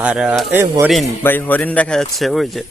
আর এই হরিণ, ভাই, হরিণ দেখা যাচ্ছে, ওই যে।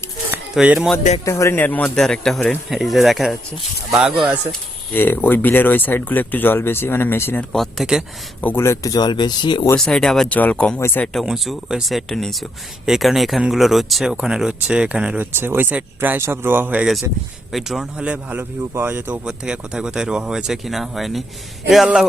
তো এর মধ্যে একটা হরিণ, এর মধ্যে আর একটা হরিণ, এই যে দেখা যাচ্ছে। বাঘও আছে। যে ওই বিলের ওই সাইডগুলো একটু জল বেশি মানে মেশিনের পর থেকে ওগুলো একটু জল বেশি। ওই সাইডে আবার জল কম, ওই সাইডটা উঁচু, ওই সাইডটা নিচু। এই কারণে এখানগুলো রচ্ছে, ওখানে রচ্ছে, এখানে রচ্ছে। ওই সাইড প্রায় সব রোয়া হয়ে গেছে। ওই ড্রোন হলে ভালো ভিউ পাওয়া যেত উপর থেকে কোথায় কোথায় রোয়া হয়েছে কি না হয়নি। এ আল্লাহ,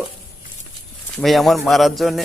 ভাই, আমার মারার জন্যে,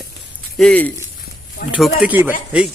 এই ঢুকতে কি এই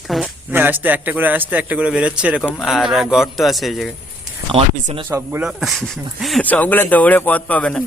আসতে একটা করে আসতে একটা করে বেরোচ্ছে এরকম আর গর্ত আছে এই জায়গায়। আমার পিছনে সবগুলো সবগুলো দৌড়ে পথ পাবে না।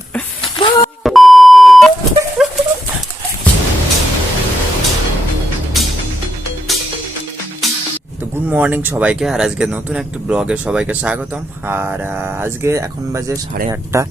তো গুড মর্নিং সবাইকে আর আজকে নতুন একটি ব্লগে সবাইকে স্বাগতম। আর আজকে এখন বাজে সাড়ে আটটা।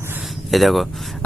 এই দেখো,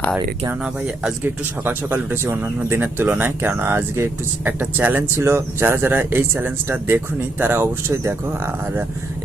আর কেননা ভাই, আজকে একটু সকাল সকাল উঠেছি অন্যান্য দিনের তুলনায়, কেননা আজকে একটু একটা চ্যালেঞ্জ ছিল। যারা যারা এই চ্যালেঞ্জটা দেখুনি, তারা অবশ্যই দেখো, আর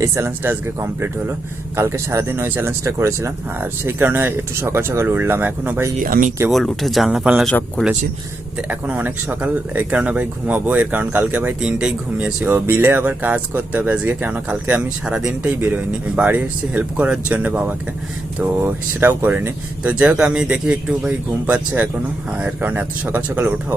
এই চ্যালেঞ্জটা আজকে কমপ্লিট হলো। কালকে সারাদিন ওই চ্যালেঞ্জটা করেছিলাম, আর সেই কারণে একটু সকাল সকাল উঠলাম। এখনও ভাই, আমি কেবল উঠে জানলা ফালনা সব খুলেছি। তো এখন অনেক সকাল, এই কারণে ভাই ঘুমাবো। এর কারণ কালকে ভাই তিনটেই ঘুমিয়েছি। ও বিলে আবার কাজ করতে হবে আজকে কেন কালকে আমি সারাদিনটাই বেরোইনি। বাড়ি এসেছি হেল্প করার জন্য বাবাকে, তো সেটাও করিনি। তো যাই হোক, আমি দেখি একটু ভাই ঘুম পাচ্ছে এখনও। আর এর কারণে এত সকাল সকাল ওঠা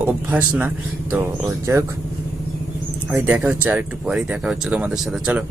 অভ্যাস না। তো যাই হোক, ভাই দেখা হচ্ছে আর একটু পরেই, দেখা হচ্ছে তোমাদের সাথে। চলো।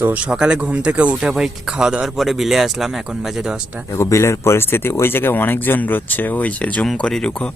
তো সকালে ঘুম থেকে উঠে ভাই খাওয়া দাওয়ার পরে বিলে আসলাম, এখন বাজে দশটা। দেখো বিলের পরিস্থিতি, ওই জায়গায় অনেকজন রচ্ছে ওই যে জুম করি রুখো।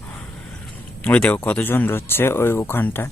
ওই দেখো কতজন রচ্ছে ওই ওখানটা।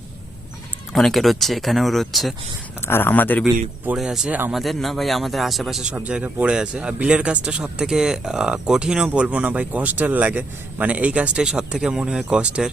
অনেকে রচ্ছে, এখানেও রচ্ছে। আর আমাদের বিল পড়ে আছে। আমাদের না ভাই, আমাদের আশেপাশে সব জায়গায় পড়ে আছে। বিলের কাজটা সব থেকে কঠিনও বলব না ভাই, কষ্টের লাগে। মানে এই কাজটাই সব থেকে মনে হয় কষ্টের।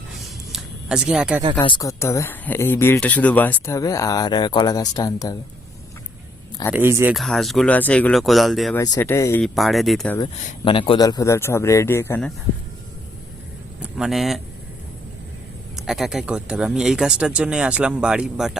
আজকে একা একা কাজ করতে হবে। এই বিলটা শুধু বাঁচতে হবে আর কলা গাছটা আনতে হবে। আর এই যে ঘাসগুলো আছে, এগুলো কোদাল দিয়ে ভাই সেটা এই পাড়ে দিতে হবে। মানে কোদাল ফোদাল সব রেডি এখানে। মানে একা একাই করতে হবে। আমি এই কাজটার জন্যই আসলাম বাড়ি বাট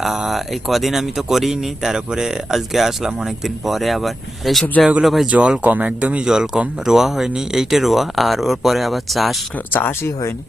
এই কদিন আমি তো করিনি তার উপরে আজকে আসলাম অনেকদিন পরে আবার। এইসব জায়গাগুলো ভাই জল কম, একদমই জল কম। রোয়া হয়নি, এইটা রোয়া, আর ওর পরে আবার চাষ, চাষই হয়নি।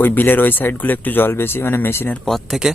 ওই বিলের ওই সাইডগুলো একটু জল বেশি মানে মেশিনের পর থেকে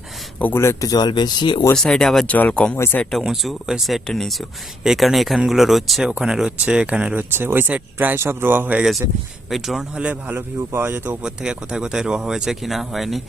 ওগুলো একটু জল বেশি। ওই সাইডে আবার জল কম, ওই সাইডটা উঁচু, ওই সাইডটা নিচু। এই কারণে এখানগুলো রচ্ছে, ওখানে রচ্ছে, এখানে রচ্ছে। ওই সাইড প্রায় সব রোয়া হয়ে গেছে। ওই ড্রোন হলে ভালো ভিউ পাওয়া যেত, উপর থেকে কোথায় কোথায় রোয়া হয়েছে কি না হয়নি।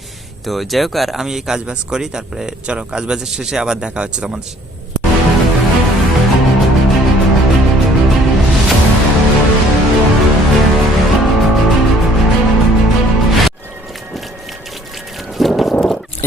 তো যাই হোক, আর আমি এই কাজবাজ করি, তারপরে চলো কাজবাজের শেষে আবার দেখা হচ্ছে তোমাদের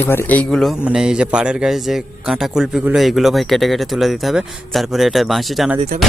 এবার এইগুলো মানে এই যে পাড়ের গায়ে যে কাঁটা কুলপিগুলো এইগুলো ভাই কেটে কেটে তুলে দিতে হবে। তারপরে এটা বাঁশি টানা দিতে হবে।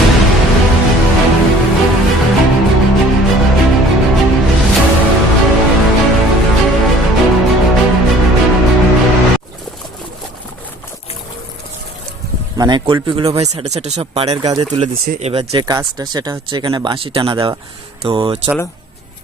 মানে কলপিগুলো ভাই সাইডে সাইডে সব পাড়ের গাছে তুলে দিছে। এবার যে কাজটা সেটা হচ্ছে এখানে বাঁশি টানা দেওয়া। তো চলো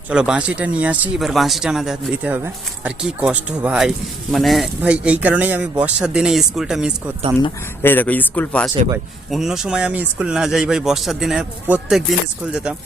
চলো বাঁশিটা নিয়ে আসি। এবার বাঁশি টানা দিতে হবে। আর কি কষ্ট ভাই। মানে ভাই, এই কারণেই আমি বর্ষার দিনে স্কুলটা মিস করতাম না। এই দেখো, স্কুল পাশে ভাই। অন্য সময় আমি স্কুল না যাই ভাই, বর্ষার দিনে প্রত্যেক দিন স্কুল যেতাম।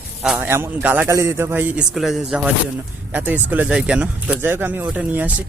এমন গালাগালি দিত ভাই স্কুলে যাওয়ার জন্য। এত স্কুলে যাই কেন? তো যাই হোক, আমি ওটা নিয়ে আসি।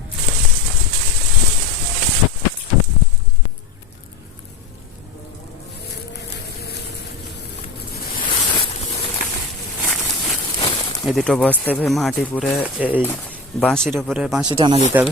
এই দুটো বস্তায় ভাই মাটি পুরে এই বাঁশির উপরে বাঁশি টানা দিতে হবে।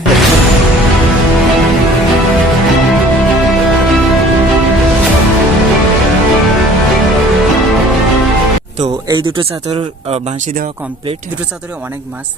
তো এই দুটো আহ, বাঁশি দেওয়া কমপ্লিট দুটো চাদরে অনেক মাছ।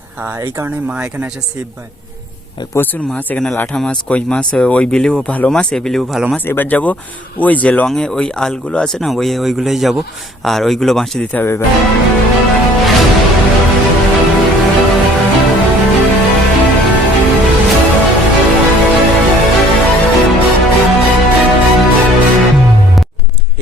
এই কারণে মা এখানে এসে শিব ভাই প্রচুর মাছ এখানে লাঠা মাছ কই মাছ ওই বিলিও ভালো মাছ এ বিলিও ভালো মাছ। এবার যাব ওই যে লঙে ওই আলগুলো আছে না ওই ওইগুলোই যাব। আর ওইগুলো বাঁশি দিতে হবে এবার।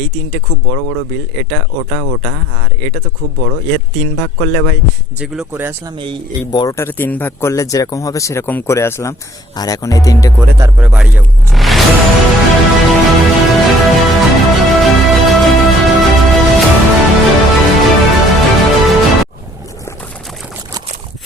এই তিনটে খুব বড় বড় বিল, এটা, ওটা ওটা, আর এটা তো খুব বড়। এর তিন ভাগ করলে ভাই, যেগুলো করে আসলাম, এই এই বড়টার তিন ভাগ করলে যেরকম হবে সেরকম করে আসলাম। আর এখন এই তিনটে করে তারপরে বাড়ি যাব।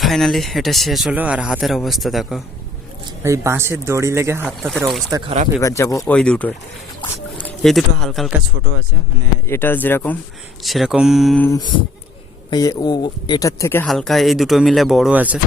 ফাইনালি এটা শেষ হলো, আর হাতের অবস্থা দেখো। এই বাঁশের দড়ি লেগে হাত হাতের অবস্থা খারাপ, এবার যাব ওই দুটোর এই দুটো হালকা হালকা ছোট আছে মানে এটা যেরকম, সেরকম ও, এটার থেকে হালকা এই দুটো মিলে বড় আছে।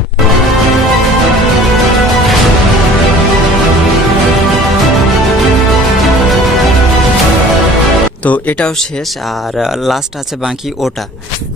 তো এটাও শেষ, আর লাস্ট আছে বাকি ওটা।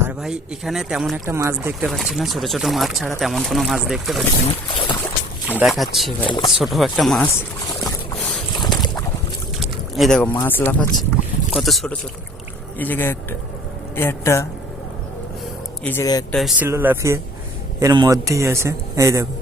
আর ভাই, এখানে তেমন একটা মাছ দেখতে পাচ্ছি না, ছোট ছোট মাছ ছাড়া তেমন কোনো মাছ দেখতে পাচ্ছি না। দেখাচ্ছি ভাই, ছোট একটা মাছ। এই দেখো, মাছ লাফাচ্ছে। কত ছোট ছোট। এই জায়গায় একটা একটা, এই জায়গায় একটা এসেছিল লাফিয়ে। এর মধ্যেই আছে। এই দেখো।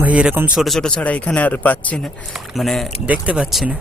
ভাই, এরকম ছোট ছোট ছাড়া এখানে আর পাচ্ছি না। মানে দেখতে পাচ্ছি না।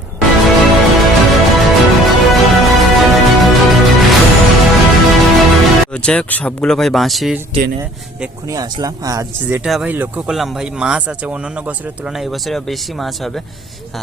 তো যাই হোক, সবগুলো ভাই বাঁশির টেনে এক্ষুনি আসলাম। আর যেটা ভাই লক্ষ্য করলাম, ভাই মাছ আছে, অন্যান্য বছরের তুলনায় এবছরে বেশি মাছ হবে।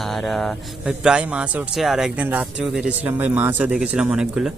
আর ভাই প্রায় মাছ উঠছে, আর একদিন রাত্রেও বেরিয়েছিলাম ভাই, মাছও দেখেছিলাম অনেকগুলো।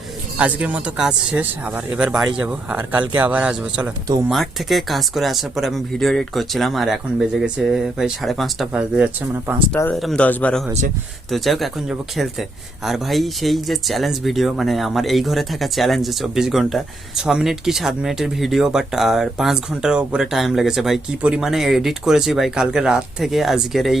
আজকের মতো কাজ শেষ, আবার এবার বাড়ি যাব, আর কালকে আবার আসব, চলো। তো মাঠ থেকে কাজ করে আসার পরে আমি ভিডিও এডিট করছিলাম, আর এখন বেজে গেছে ভাই সাড়ে পাঁচটা, বাজতে যাচ্ছে মানে পাঁচটা এরকম দশ বারো হয়েছে। তো যাই হোক, এখন যাব খেলতে। আর ভাই সেই যে চ্যালেঞ্জ ভিডিও মানে আমার এই ঘরে থাকা চ্যালেঞ্জ চব্বিশ ঘণ্টা ছ মিনিট কি সাত মিনিটের ভিডিও বাট আর পাঁচ ঘণ্টার উপরে টাইম লেগেছে। ভাই, কি পরিমাণে এডিট করেছি ভাই, কালকে রাত থেকে আজকের এই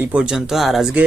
এই পর্যন্ত। আর আজকে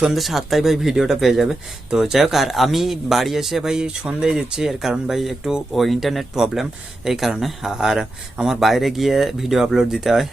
সন্ধ্যে সাতটায় ভাই ভিডিওটা পেয়ে যাবে। তো যাই হোক, আর আমি বাড়ি এসে ভাই সন্ধ্যেই দিচ্ছি, এর কারণ ভাই একটু ও ইন্টারনেট প্রবলেম এই কারণে। আর আমার বাইরে গিয়ে ভিডিও আপলোড দিতে হয়।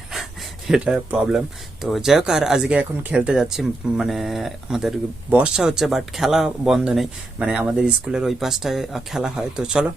এটা প্রবলেম তো যাই হোক আর আজকে এখন খেলতে যাচ্ছি মানে আমাদের বর্ষা হচ্ছে বাট খেলা বন্ধ নেই। মানে আমাদের স্কুলের ওই পাশটায় খেলা হয়। তো চলো,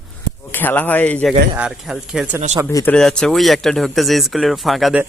খেলা হয় এই জায়গায়, আর খেল, খেলছে না, সব ভিতরে যাচ্ছে। ওই একটা ঢুকতেছে স্কুলের ফাঁকা দে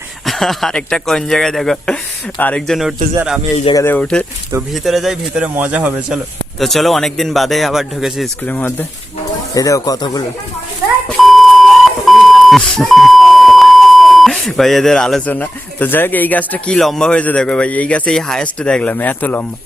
আরেকটা কোন জায়গায় দেখো, আরেকজন উঠতেছে, আর আমি এই জায়গাতে উঠে, তো ভিতরে যাই, ভিতরে মজা হবে, চলো। তো চলো, অনেকদিন বাদে আবার ঢুকেছি স্কুলের মধ্যে। এই দেখো কতগুলো। ভাই, এদের আলোচনা। তো যাই হোক, এই গাছটা কি লম্বা হয়েছে দেখো ভাই, এই গাছে এই হায়েস্ট দেখলাম, এত লম্বা।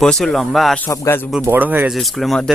প্রচুর লম্বা, আর সব গাছ বড় হয়ে গেছে স্কুলের মধ্যে।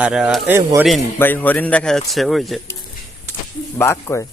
আর এই হরিণ, ভাই, হরিণ দেখা যাচ্ছে, ওই যে, বাঘ কয়?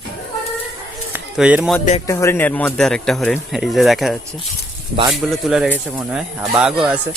তো এর মধ্যে একটা হরিণ, এর মধ্যে আর একটা হরিণ, এই যে দেখা যাচ্ছে। বাঘগুলো তুলে রেখেছে মনে হয়, আর বাঘও আছে।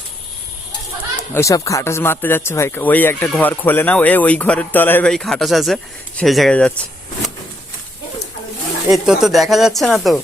ওই সব খাটাস মারতে যাচ্ছে ভাই, ওই একটা ঘর খোলে না, ওই ওই ঘরের তলায় ভাই খাটাস আছে, সেই জায়গায় যাচ্ছে। এই তো তো দেখা যাচ্ছে না তো।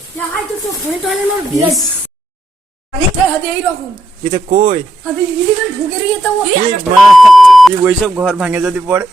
এটা কই? ওইসব ঘর ভাঙে যদি পড়ে।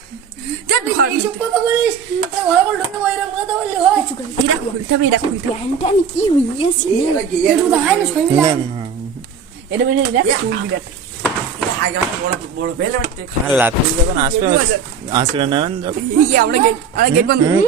এটা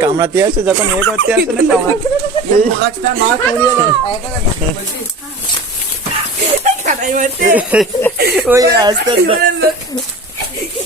কামড়াতে আসে যখন এ করতে আসে না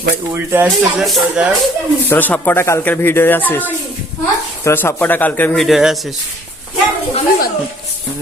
ভাই উল্টে আসতেছে। তোরা সব কটা কালকের ভিডিও আসিস। তোরা সব কটা কালকের ভিডিও আসিস।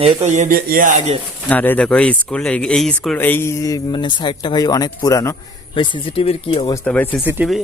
এই তো ইয়ে ইয়ে আগে। আর দেখো, এই স্কুল এই এই স্কুল এই মানে সাইডটা ভাই অনেক পুরানো। ভাই, সিসিটিভির কি অবস্থা? ভাই, সিসিটিভি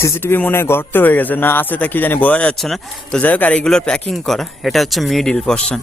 সিসিটিভি মনে হয় গর্ত হয়ে গেছে। না আছে তা কি জানি বোঝা যাচ্ছে না। তো যাই হোক, আর এইগুলোর প্যাকিং করা, এটা হচ্ছে মিডিল পোর্শন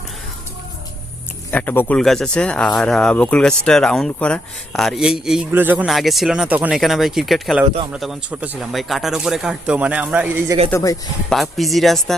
একটা বকুল গাছ আছে, আর বকুল গাছটা রাউন্ড করা। আর এই, এইগুলো যখন আগে ছিল না, তখন এখানে ভাই ক্রিকেট খেলা হতো, আমরা তখন ছোট ছিলাম। ভাই কাটার উপরে কাটতো মানে আমরা এই জায়গায় তো ভাই পাক পিজি রাস্তা।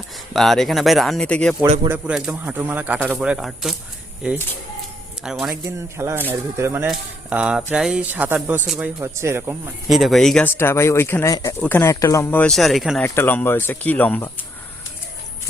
আর এখানে ভাই রান নিতে গিয়ে পড়ে পড়ে পুরো একদম হাঁটুর মালা কাটার উপরে কাটতো। এই, আর অনেকদিন খেলা হয় না এর ভিতরে মানে প্রায় সাত আট বছর ভাই হচ্ছে এরকম। এই দেখো, এই গাছটা ভাই ওইখানে ওইখানে একটা লম্বা হয়েছে, আর এখানে একটা লম্বা হয়েছে। কি লম্বা?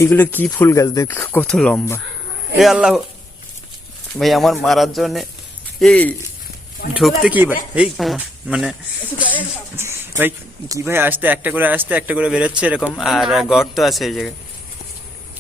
এগুলো কি ফুল গাছ দেখ, কত লম্বা। এ আল্লাহ ভাই আমার মারার জন্য। এই ঢুকতে কি ভাই? এই মানে ভাই কি ভাই আসতে? একটা করে আসতে একটা করে বেরোচ্ছে এরকম আর গর্ত আছে এই জায়গায়।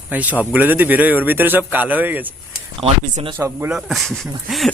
ভাই সবগুলো যদি বেরোয় ওর ভিতরে সব কালো হয়ে গেছে। আমার পিছনে সবগুলো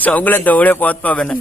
সবগুলো দৌড়ে পথ পাবে না।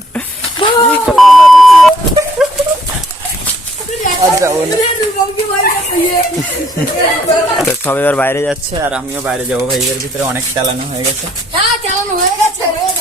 তো সব এবার বাইরে যাচ্ছে আর আমিও বাইরে যাব। ভাই এর ভিতরে অনেক চালানো হয়ে গেছে। হ্যাঁ চালানো হয়ে গেছে।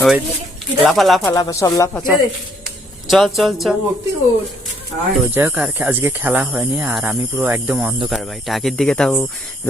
ওই লাফা লাফা লাফা সব লাফা চল চল চল। চল তো যাই হোক আর আজকে খেলা হয়নি আর আমি পুরো একদম অন্ধকার ভাই টাকির দিকে তাও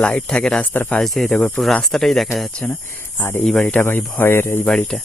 লাইট থাকে রাস্তার পাশ দিয়ে দেখো পুরো রাস্তাটাই দেখা যাচ্ছে না। আর এই বাড়িটা ভাই ভয়ের এই বাড়িটা।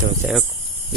তো যাই হোক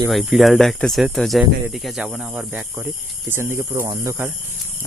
এ ভাই বিড়াল ডাকতেছে। তো যাই হোক এদিকে যাব না আবার ব্যাক করি। পিছন দিকে পুরো অন্ধকার।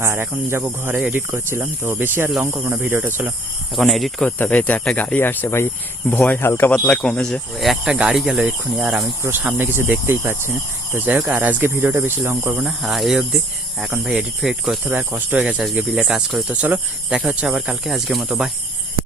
আর এখন যাব ঘরে এডিট করছিলাম, তো বেশি আর লং করব না ভিডিওটা, চলো। এখন এডিট করতে হবে তো একটা গাড়ি আসছে ভাই, ভয় হালকা পাতলা কমেছে। একটা গাড়ি গেল এক্ষুনি, আর আমি পুরো সামনে কিছু দেখতেই পাচ্ছি না। তো যাই হোক, আর আজকে ভিডিওটা বেশি লং করব না আর এই অবধি। এখন ভাই এডিট ফেডিট করতে হবে, আর কষ্ট হয়ে গেছে আজকে বিলে কাজ করে, তো চলো, দেখা হচ্ছে আবার কালকে, আজকের মতো বাই